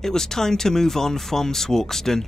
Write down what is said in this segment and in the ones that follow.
It was time to move on from Swarkestone.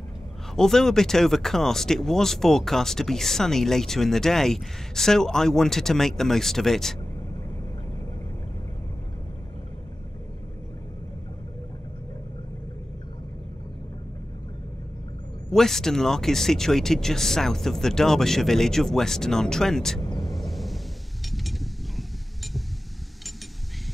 Although a bit overcast, it was forecast to be sunny later in the day, so I wanted to make the most of it. Weston Lock is situated just south of the Derbyshire village of Weston-on-Trent.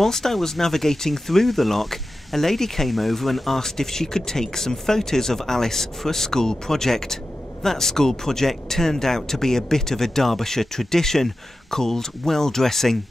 Whilst I was navigating through the lock, a lady came over and asked if she could take some photos of Alice for a school project. That school project turned out to be a bit of a Derbyshire tradition called well dressing.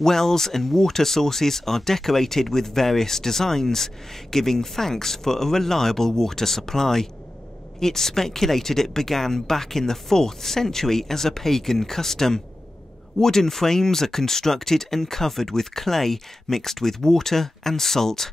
Wells and water sources are decorated with various designs, giving thanks for a reliable water supply. It's speculated it began back in the 4th century as a pagan custom. Wooden frames are constructed and covered with clay mixed with water and salt.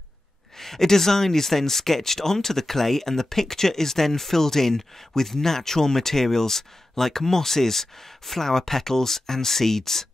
A design is then sketched onto the clay and the picture is then filled in with natural materials like mosses, flower petals and seeds.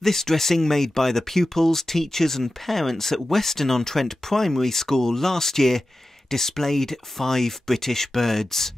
This dressing made by the pupils, teachers and parents at Weston-on-Trent Primary School last year displayed five British birds.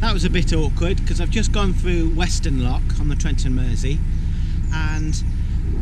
That was a bit awkward because I've just gone through Weston Lock on the Trent and Mersey and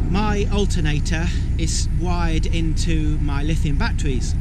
my alternator is wired into my lithium batteries.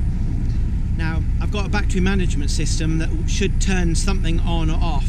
Now I've got a battery management system that should turn something on or off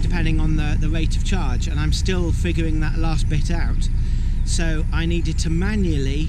depending on the, the rate of charge and I'm still figuring that last bit out. So I needed to manually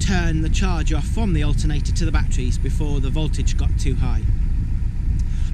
turn the charge off from the alternator to the batteries before the voltage got too high.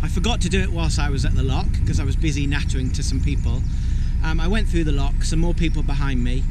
I forgot to do it whilst I was at the lock because I was busy nattering to some people. Um, I went through the lock, some more people behind me,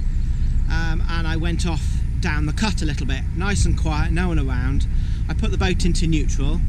um, and I went off down the cut a little bit, nice and quiet, no one around. I put the boat into neutral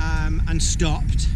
um, and stopped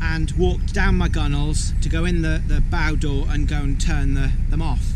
and walked down my gunnels to go in the, the bow door and go and turn the, them off.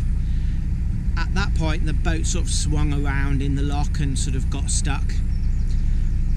At that point, the boat sort of swung around in the lock and sort of got stuck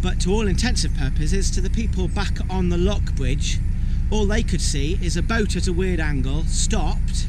but to all intensive purposes, to the people back on the lock bridge, all they could see is a boat at a weird angle, stopped,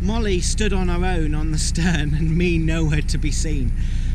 Molly stood on her own on the stern and me nowhere to be seen.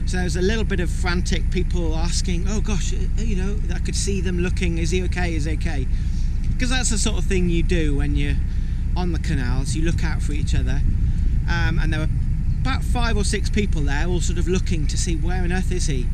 So there was a little bit of frantic people asking, oh gosh, uh, you know, I could see them looking, is he okay, is he okay? Because that's the sort of thing you do when you're on the canals, you look out for each other. Um, and there were about five or six people there, all sort of looking to see where on earth is he?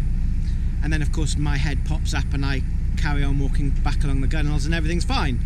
And then of course my head pops up and I carry on walking back along the gunnels and everything's fine.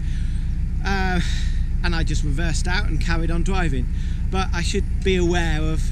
Uh, and I just reversed out and carried on driving. But I should be aware of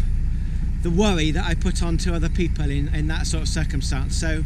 the worry that I put onto other people in, in that sort of circumstance. So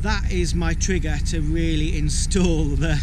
that is my trigger to really install the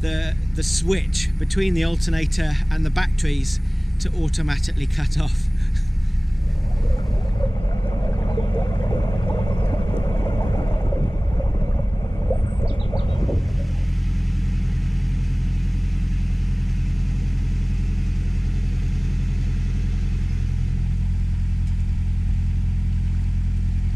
the the switch between the alternator and the batteries to automatically cut off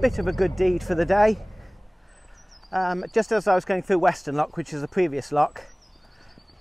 bit of a good deed for the day. Um, just as I was going through Weston Lock, which is the previous lock,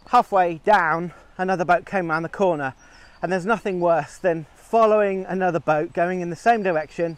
halfway down, another boat came around the corner, and there's nothing worse than following another boat going in the same direction,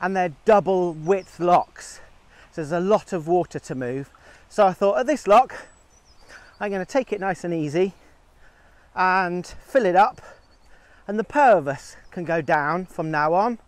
and they're double width locks. So there's a lot of water to move. So I thought at this lock, I'm going to take it nice and easy and fill it up, and the pair of us can go down from now on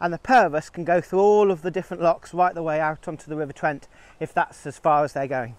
and the pair of us can go through all of the different locks right the way out onto the River Trent if that's as far as they're going.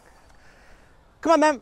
Come on then.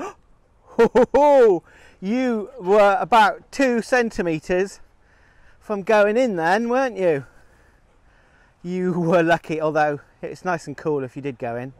you were about two centimetres from going in then, weren't you? You were lucky, although it's nice and cool if you did go in.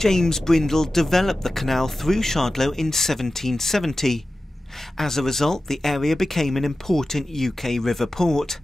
James Brindley developed the canal through Shardlow in 1770. As a result, the area became an important UK river port.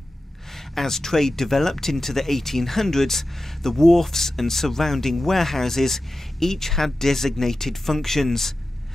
As trade developed into the 1800s, the wharfs and surrounding warehouses each had designated functions,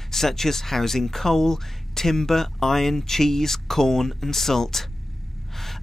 such as housing coal, timber, iron, cheese, corn, and salt.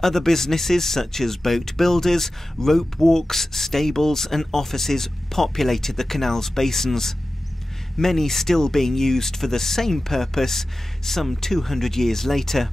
Other businesses such as boat builders, rope walks, stables, and offices populated the canal's basins. Many still being used for the same purpose some 200 years later.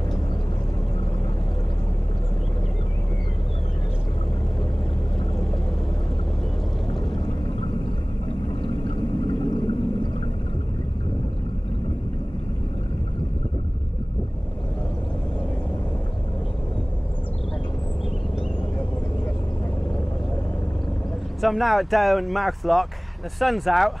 So I'm now at Derwent Mouth Lock. The sun's out,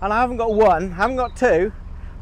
and I haven't got one, I haven't got two,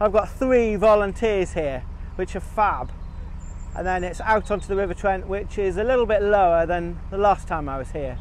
I've got three volunteers here, which are fab. And then it's out onto the River Trent, which is a little bit lower than the last time I was here.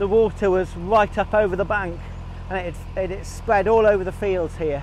The water was right up over the bank, and it's it, it's spread all over the fields here.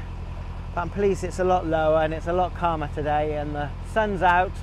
But I'm pleased it's a lot lower and it's a lot calmer today, and the sun's out,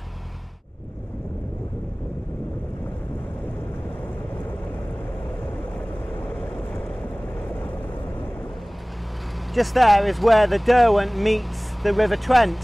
just there is where the Derwent meets the River Trent.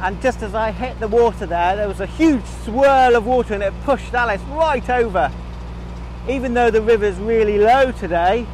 And just as I hit the water there, there was a huge swirl of water and it pushed Alice right over. Even though the river's really low today,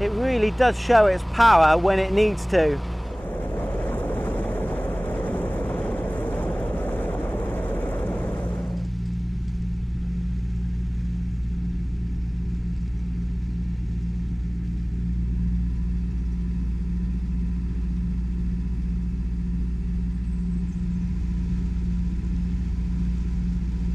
it really does show its power when it needs to.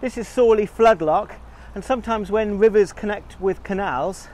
This is Sawley Floodlock, and sometimes when rivers connect with canals,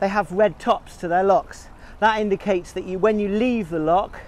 they have red tops to their locks. That indicates that you, when you leave the lock,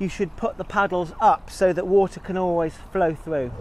you should put the paddles up so that water can always flow through.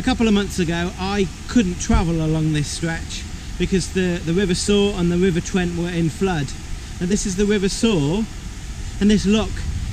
A couple of months ago I couldn't travel along this stretch because the, the River Soar and the River Trent were in flood. And this is the River Soar and this lock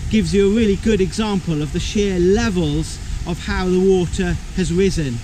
gives you a really good example of the sheer levels of how the water has risen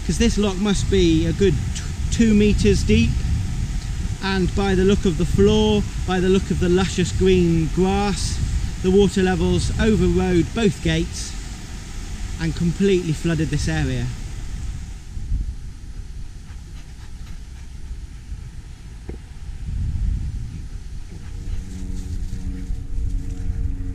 because this lock must be a good two meters deep and by the look of the floor, by the look of the luscious green grass, the water levels overrode both gates and completely flooded this area.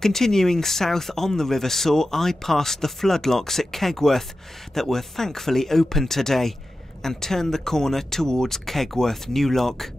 Continuing south on the River Soar, I passed the floodlocks at Kegworth that were thankfully open today and turned the corner towards Kegworth New Lock.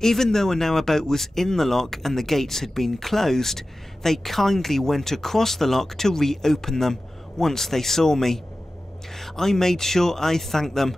Even though a narrowboat was in the lock and the gates had been closed, they kindly went across the lock to reopen them once they saw me. I made sure I thanked them.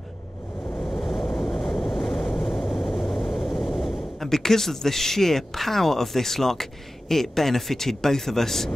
And because of the sheer power of this lock, it benefited both of us.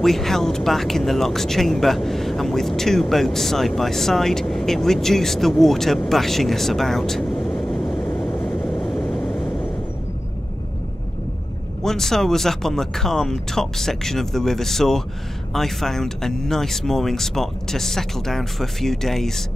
We held back in the lock's chamber and with two boats side by side, it reduced the water bashing us about. Once I was up on the calm top section of the River Soar, I found a nice mooring spot to settle down for a few days.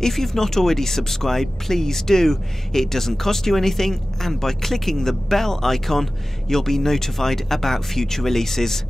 If you've not already subscribed, please do. It doesn't cost you anything, and by clicking the bell icon, you'll be notified about future releases.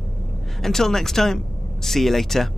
Until next time, see you later.